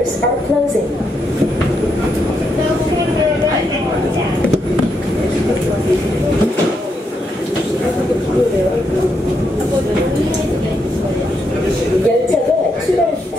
Doors are closing. 열차가 출발합니다.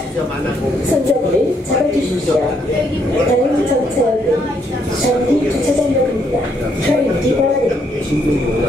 손잡이를 잡아주십시오. 다음 정차역은 잔디 주차장역입니다. Train departing.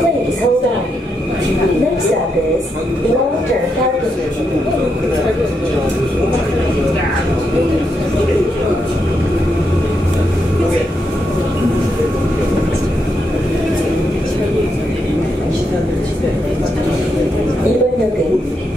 Please hold on. Next stop is long-term parking.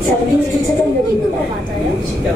잔디 주차장역입니다.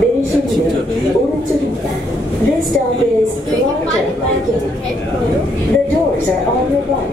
내리실 문은 오른쪽입니다. This stop is long-term parking. The doors are on your right.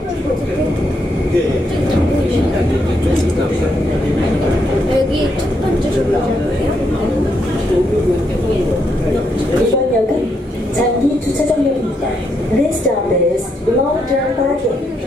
여기 첫 번째 주차장이에요? 이번 역은 장기 주차장역입니다. This stop is long-term parking.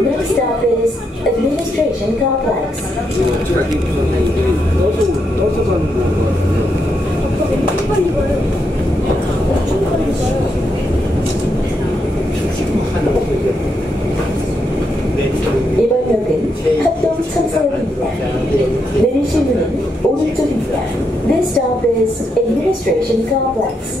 Complex.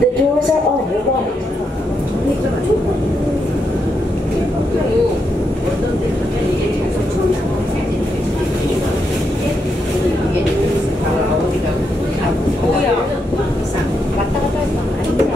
The doors are on your right.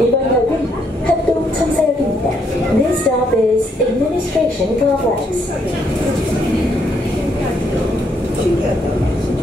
이번 역은 합동 청사역입니다. This stop is Administration Complex.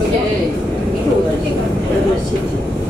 더 가야 돼? 출입문 열립니다.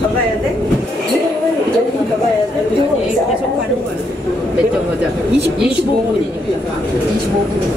더 가야 돼? Doors are 계속 가는 거야. 몇 정거죠? 20, 25분이니까. 25분이니까.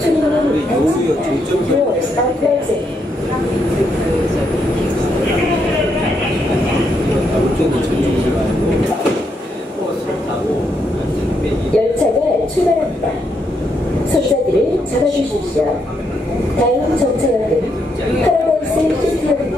출입문 닫힙니다. Doors are closing. 열차가 출발합니다. 손잡이를 잡아주십시오. 다음 정차역은 파라다이스 시티역입니다.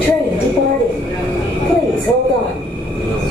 Train departing. Please hold on.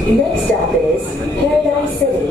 Next stop is Paradise City.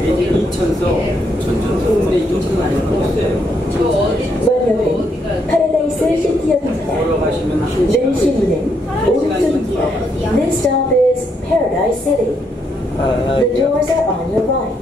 이번 파라다이스 시티역입니다. 내리실 문은 오른쪽입니다. This stop is Paradise City. The doors are on your right.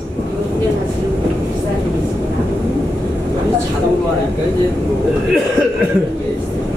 자동으로 하니까 이제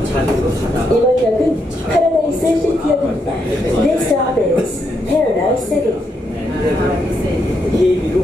자동으로 하다가 이번 역은 파라다이스 시티역입니다. This stop is Paradise City. 예비로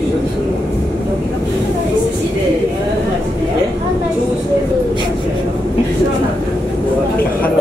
예비로 타는 예? 하는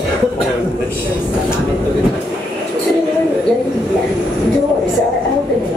남의 떡에 다 출입문 열립니다. Doors are opening.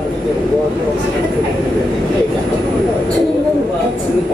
출입문 닫힙니다.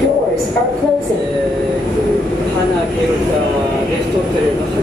Doors are closing. 에, 그 하나 계열사 레스토랑에서 한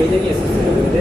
예정이 있었어요. 근데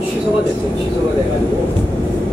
취소가 됐어요. 취소가 돼가지고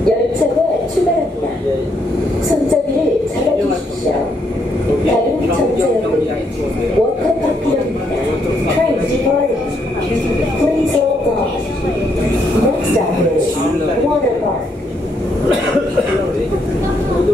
열차가 출발합니다. 손잡이를 잡아주십시오. 다른 병- 정차 병- 병장이 역은 주었어요. 워터파크역입니다. Train departing. Please hold on. Next stop is Water Park. 저도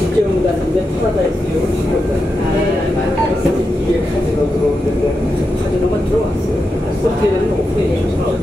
국제원 갔는데 파라다이스역을 타고 이게 카지노 들어오는데 카지노가 들어왔어요. 호텔은 오픈해 주셨어요.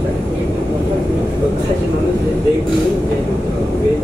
그 카지노는 이제 내국인 이제 외-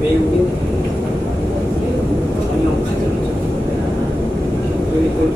외국인 전용 카지노죠. 여기 골프장 한가로짜리 골프장. 하나 시티장. 내년 4월달에 파라다이스 이게 전남월 시장 아들이 필리 전이라고 그 아들이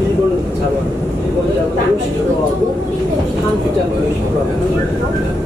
일본 자원. 일본 자원 50%하고 한국 자원 50%하고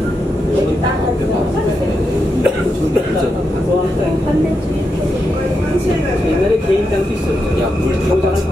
야, 물 받았죠.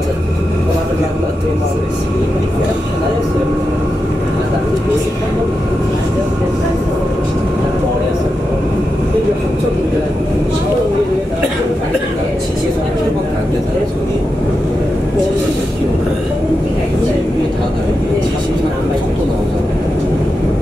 받은 양반들 마을에 있으니까 하나였어요. 하나인데 몇십한 번 버렸어요. 이제 합쳐 문제가 10번 우리에다가 지지선 1밖에 안 되잖아 손이 70kg 위에 다 나요 이게 73 정도 나오잖아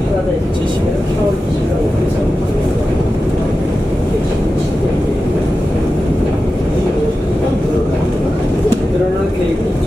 파라다이스 70년 4월 20일 그래서 늘어나는 계획이 있죠.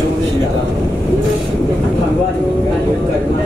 좀 길다 반반 아니 여기까지만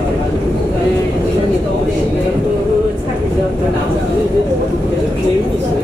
계획이 있어요.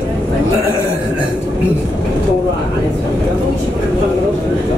통으로 안 했으니까 없으니까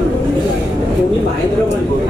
돈이 많이 들어가는 거예요.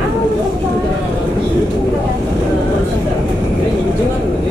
그냥 인증하는 거죠.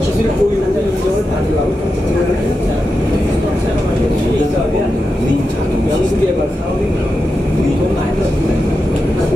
기술 보유자 인정을 받으려고 수익 사업이 아니라 우리 자동차 연구개발 사업이면 우리 돈 많이 들었어요.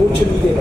5,200원.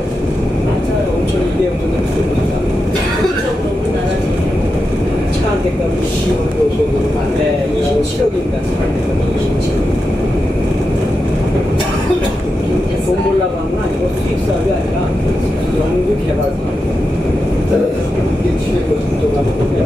5,200원 정도 들었습니다. 대값 20억 정도. 네, 27억입니다. 차한 대값 27억. 돈 벌라고 하는 건 아니고 수익 사업이 아니라 연구 개발 사업이에요.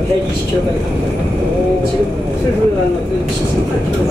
120km까지 갑니다. 지금 슬슬 가는 것들 78km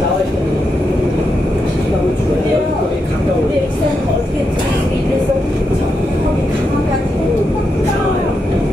나와 있는 너무 좋아요. 거기 가까워. 강화요.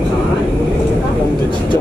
강화 형들 진짜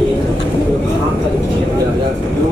예. 그 강화까지 붙이는 야야 이거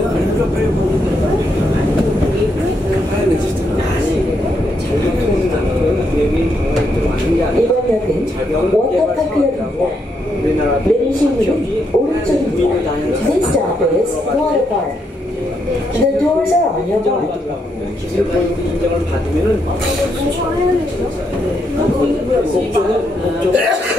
야 이거 빨리 빨리 진짜 아니 잘못 통하는 외국인 방문 이번 역은 워터파크역입니다. 내리실 문은 오른쪽입니다. This stop is Water Park. The doors are on your right. 인정을 목적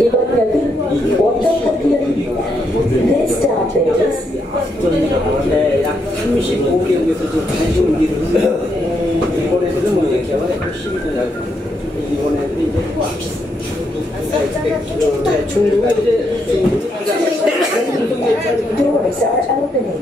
이번 역은 워터파크역입니다. This stop is 네, 약 35개국에서 지금 일을 일본 애들은 뭐 이렇게 해요. 12년 일본 애들이 이제 네, 중국은 이제 중국이 doors are opening.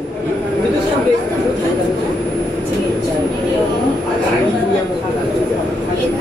우리도 300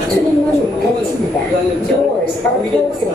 출입문 닫힙니다. Doors are closing.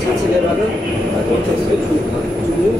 자체대로 하는 원택스도 좋고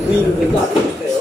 무인운전도 아주 좋대요.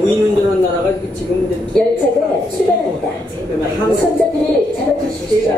무인운전하는 나라가 지금 이제 열차가 출발합니다. 그러면 한국 손잡이를 잡아주십시오.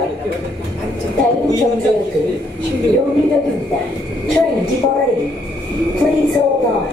다른 정차역은 용리역입니다. Train departing. Please hold on.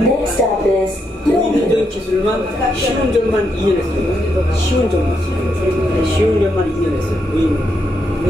Next stop is. 무인운전 기술만 시운전만 2년 했어요. 시운전만 시운전만 2년 했어요. 무인 근데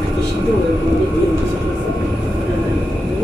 그렇게 힘들어요. 무인 기술했어요.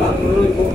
앞으로는 뭐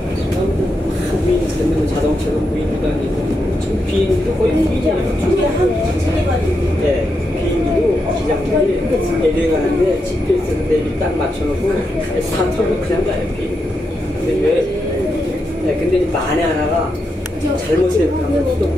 무인 되면 자동차도 무인도 아니고 지금 비행기도 거의 무인이에요. 네, 기장들이 LA 가는데 GPS 대비 딱 맞춰놓고 산타로 그냥 가요 비행기. 근데 왜? 네, 근데 이 만에 하나가 잘못됐다면 또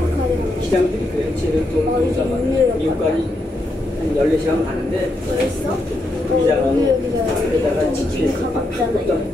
기장들이 그래요. 쟤들 돈 모자가 미국까지 한 14시간 가는데 여기가 여기다가 GPS.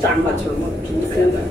딱 맞춰놓으면 비행기 그냥 가요.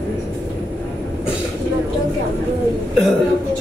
그래서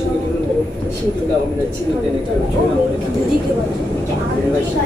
신규 나오면 지금 되는 저 조명을 느리게 맞추는 내가 있어.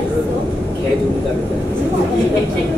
개도이다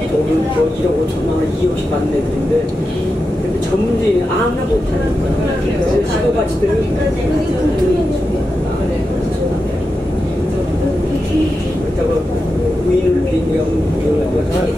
돈을 저 1억 5천만 원, 2억씩 받는 애들인데 근데 전 문제는 아무나 못하는 거야 시도같이 되면 그렇다고 무인으로 비행기가 조작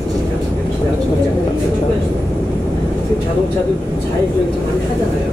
그 자동차도 자율주행 잘 하잖아요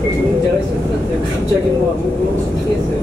그래서 문제가 있었는데 갑자기 뭐 하고 뭐 하겠어요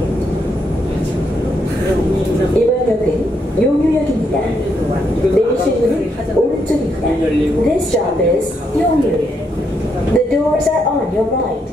이번 역은 용유역입니다. 내리실 문은 오른쪽입니다. This stop is 용유. The doors are on your right.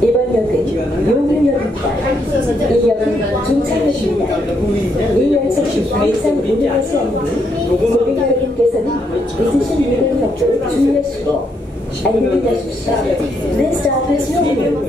이번 역은 용유역입니다. 이 역은 중창역입니다. 이 열차는 더 이상 운행하지 않으니 고객 여러분께서는 있으신 일을 먹고 주의하시고 enemy that you stop. This stop is Millwood.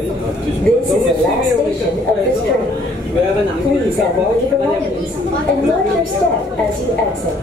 This is the last station of this train. Please have eligible items and mark your step as you exit.